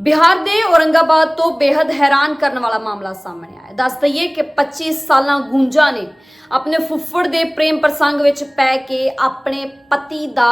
ਬਿਹਾਰ ਦੇ ਔਰੰਗਾਬਾਦ ਤੋਂ ਬੇहद ਹੈਰਾਨ ਕਰਨ ਵਾਲਾ ਮਾਮਲਾ ਸਾਹਮਣੇ ਆਇਆ ਦੱਸ ਦਈਏ ਕਿ 25 ਸਾਲਾਂ ਗੁੰਜਾ ਨੇ ਆਪਣੇ ਫੁੱਫੜ ਦੇ ਪ੍ਰੇਮ ਪ੍ਰਸੰਗ ਵਿੱਚ ਪੈ ਕੇ ਆਪਣੇ ਪਤੀ ਦਾ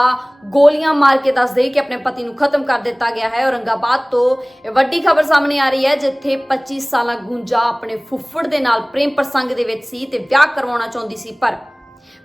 ਗੋਲੀਆਂ ਮਾਰ ਕੇ ਦੱਸ ਦਈਏ ਕਿ ਆਪਣੇ ਪਤੀ ਨੂੰ ਖਤਮ ਕਰ ਦਿੱਤਾ ਗਿਆ ਹੈ। ਔਰੰਗਾਬਾਦ ਤੋਂ ਇਹ ਵੱਡੀ ਖਬਰ ਸਾਹਮਣੇ ਆ ਰਹੀ ਹੈ, ਜਿੱਥੇ 25 ਸਾਲਾਂ ਗੁੰਜਾ ਆਪਣੇ ਫੁੱਫੜ ਦੇ ਨਾਲ ਪ੍ਰੇਮ ਪ੍ਰਸੰਗ ਦੇ ਵਿੱਚ ਸੀ ਤੇ ਵਿਆਹ ਕਰਵਾਉਣਾ ਚਾਹੁੰਦੀ ਸੀ, ਪਰ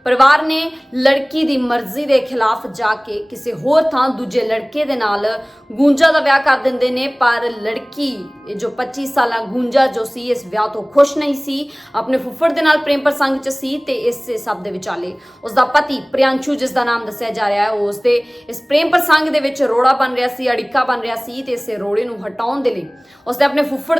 ਪਰਿਵਾਰ ਨੇ ਲੜਕੀ ਦੀ ਮਰਜ਼ੀ ਦੇ ਖਿਲਾਫ ਜਾ ਕੇ ਕਿਸੇ ਹੋਰ ਥਾਂ ਦੂਜੇ ਲੜਕੇ ਦੇ ਨਾਲ ਗੂੰਜਾ ਦਾ ਵਿਆਹ ਕਰ ਦਿੰਦੇ ਨੇ, ਪਰ ਲੜਕੀ, ਇਹ ਜੋ 25 ਸਾਲਾਂ ਗੂੰਜਾ ਜੋ ਸੀ, ਇਸ ਵਿਆਹ ਤੋਂ ਖੁਸ਼ ਨਹੀਂ ਸੀ। ਆਪਣੇ ਫੁੱਫੜ ਦੇ ਨਾਲ ਪ੍ਰੇਮ ਪ੍ਰਸੰਗ 'ਚ ਸੀ ਤੇ ਇਸ ਸਭ ਦੇ ਵਿਚਾਲੇ ਉਸ ਦਾ ਪਤੀ ਪ੍ਰਿਆੰਸ਼ੂ, ਜਿਸ ਦਾ ਨਾਮ ਦੱਸਿਆ ਜਾ ਰਿਹਾ ਹੈ, ਉਸ ਦੇ ਇਸ ਪ੍ਰੇਮ ਪ੍ਰਸੰਗ ਦੇ ਵਿੱਚ ਰੋੜਾ ਬਣ ਰਿਹਾ ਸੀ, ਅੜਿੱਕਾ ਬਣ ਰਿਹਾ ਸੀ ਤੇ ਇਸੇ ਰੋੜੇ ਨੂੰ ਹਟਾਉਣ ਦੇ ਲਈ ਉਸਨੇ ਆਪਣੇ ਫੁੱਫੜ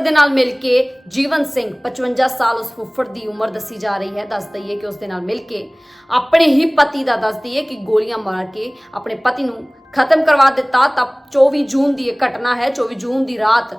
ਦੇ ਨਾਲ ਮਿਲ ਕੇ ਜੀਵਨ ਸਿੰਘ 55 ਸਾਲ ਉਸ ਫੁੱਫੜ ਦੀ ਉਮਰ ਦੱਸੀ ਜਾ ਰਹੀ ਹੈ। ਦੱਸ ਦਈਏ ਕਿ ਉਸ ਦੇ ਨਾਲ ਮਿਲ ਕੇ ਆਪਣੇ ਹੀ ਪਤੀ ਦਾ ਦੱਸਦੀ ਹੈ ਕਿ ਗੋਲੀਆਂ ਮਾਰ ਕੇ ਆਪਣੇ ਪਤੀ ਨੂੰ ਖਤਮ ਕਰਵਾ ਦਿੱਤਾ, ਤਾਂ 24 ਜੂਨ ਦੀ ਇਹ ਘਟਨਾ ਹੈ 24 ਜੂਨ ਦੀ ਰਾਤ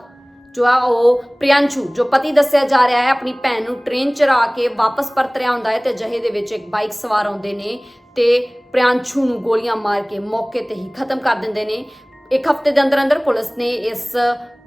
ਜੋ ਆ ਉਹ ਪ੍ਰਿਆੰਸ਼ੂ, ਜੋ ਪਤੀ ਦੱਸਿਆ ਜਾ ਰਿਹਾ ਹੈ, ਆਪਣੀ ਭੈਣ ਨੂੰ ਟ੍ਰੇਨ ਚਰਾ ਕੇ ਵਾਪਸ ਪਰਤ ਰਿਹਾ ਹੁੰਦਾ ਹੈ ਤੇ ਜਹੇ ਦੇ ਵਿੱਚ ਇੱਕ ਬਾਈਕ ਸਵਾਰ ਆਉਂਦੇ ਨੇ ਤੇ ਪ੍ਰਿਆੰਸ਼ੂ ਨੂੰ ਗੋਲੀਆਂ ਮਾਰ ਕੇ ਮੌਕੇ ਤੇ ਹੀ ਖਤਮ ਕਰ ਦਿੰਦੇ ਨੇ। ਇੱਕ ਹਫ਼ਤੇ ਦੇ ਅੰਦਰ ਅੰਦਰ ਪੁਲਿਸ ਨੇ ਇਸ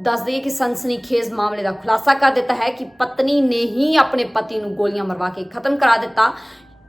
ਦੱਸਦੀ ਹੈ ਕਿ ਸਨਸਨੀਖੇਜ਼ ਮਾਮਲੇ ਦਾ ਖੁਲਾਸਾ ਕਰ ਦਿੱਤਾ ਹੈ ਕਿ ਪਤਨੀ ਨੇ ਹੀ ਆਪਣੇ ਪਤੀ ਨੂੰ ਗੋਲੀਆਂ ਮਰਵਾ ਕੇ ਖਤਮ ਕਰਾ ਦਿੱਤਾ।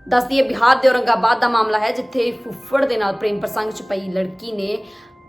ਦੱਸਦੀ ਹੈ ਬਿਹਾਰ ਦੇ ਔਰੰਗਾਬਾਦ ਦਾ ਮਾਮਲਾ ਹੈ, ਜਿੱਥੇ ਫੁੱਫੜ ਦੇ ਨਾਲ ਪ੍ਰੇਮ ਪ੍ਰਸੰਗ 'ਚ ਪਈ ਲੜਕੀ ਨੇ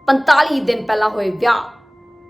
45 ਦਿਨ ਪਹਿਲਾਂ ਹੋਏ ਵਿਆਹ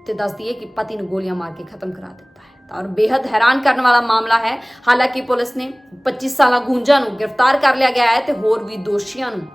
ਤੇ ਦੱਸਦੀ ਹੈ ਕਿ ਪਤੀ ਨੂੰ ਗੋਲੀਆਂ ਮਾਰ ਕੇ ਖਤਮ ਕਰਾ ਦਿੱਤਾ ਹੈ। ਤਾਂ ਔਰ ਬੇहद ਹੈਰਾਨ ਕਰਨ ਵਾਲਾ ਮਾਮਲਾ ਹੈ। ਹਾਲਾਂਕਿ ਪੁਲਿਸ ਨੇ 25 ਸਾਲਾ ਗੂੰਜਾ ਨੂੰ ਗ੍ਰਿਫਤਾਰ ਕਰ ਲਿਆ ਗਿਆ ਹੈ ਤੇ ਹੋਰ ਵੀ ਦੋਸ਼ੀਆਂ ਨੂੰ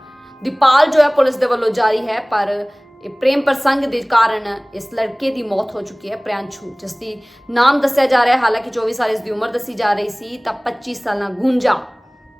ਦੀਪਾਲ ਜੋ ਹੈ ਪੁਲਿਸ ਦੇ ਵੱਲੋਂ ਜਾਰੀ ਹੈ, ਪਰ ਇਹ ਪ੍ਰੇਮ ਪ੍ਰਸੰਗ ਦੇ ਕਾਰਨ ਇਸ ਲੜਕੇ ਦੀ ਮੌਤ ਹੋ ਚੁੱਕੀ ਹੈ, ਪ੍ਰਿਆੰਸ਼ੂ, ਜਿਸ ਦੀ ਨਾਮ ਦੱਸਿਆ ਜਾ ਰਿਹਾ ਹੈ। ਹਾਲਾਂਕਿ 24 ਸਾਲ ਇਸ ਦੀ ਉਮਰ ਦੱਸੀ ਜਾ ਰਹੀ ਸੀ, ਤਾਂ 25 ਸਾਲਾਂ ਗੂੰਜਾ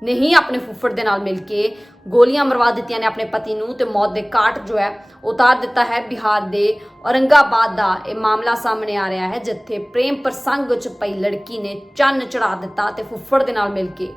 ਨੇ ਹੀ ਆਪਣੇ ਫੁੱਫੜ ਦੇ ਨਾਲ ਮਿਲ ਕੇ ਗੋਲੀਆਂ ਮਰਵਾ ਦਿੱਤੀਆਂ ਨੇ ਆਪਣੇ ਪਤੀ ਨੂੰ ਤੇ ਮੌਤ ਦੇ ਕਾਟ ਜੋ ਹੈ ਉਤਾਰ ਦਿੱਤਾ ਹੈ ਬਿਹਾਰ ਦੇ ਔਰੰਗਾਬਾਦ ਦਾ ਇਹ ਮਾਮਲਾ ਸਾਹਮਣੇ ਆ ਰਿਹਾ ਹੈ, ਜਿੱਥੇ ਪ੍ਰੇਮ ਪ੍ਰਸੰਗ ਚ ਪਈ ਲੜਕੀ ਨੇ ਚੰਨ ਚੜਾ ਦਿੱਤਾ ਤੇ ਫੁੱਫੜ ਦੇ ਨਾਲ ਮਿਲ ਕੇ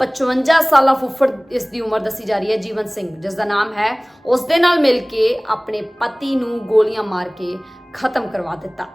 55 ਸਾਲਾ ਫੁੱਫੜ ਇਸ ਦੀ ਉਮਰ ਦੱਸੀ ਜਾ ਰਹੀ ਹੈ, ਜੀਵਨ ਸਿੰਘ, ਜਿਸ ਦਾ ਨਾਮ ਹੈ ਉਸ ਦੇ ਨਾਲ ਮਿਲ ਕੇ ਆਪਣੇ ਪਤੀ ਨੂੰ ਗੋਲੀਆਂ ਮਾਰ ਕੇ ਖਤਮ ਕਰਵਾ ਦਿੱਤਾ।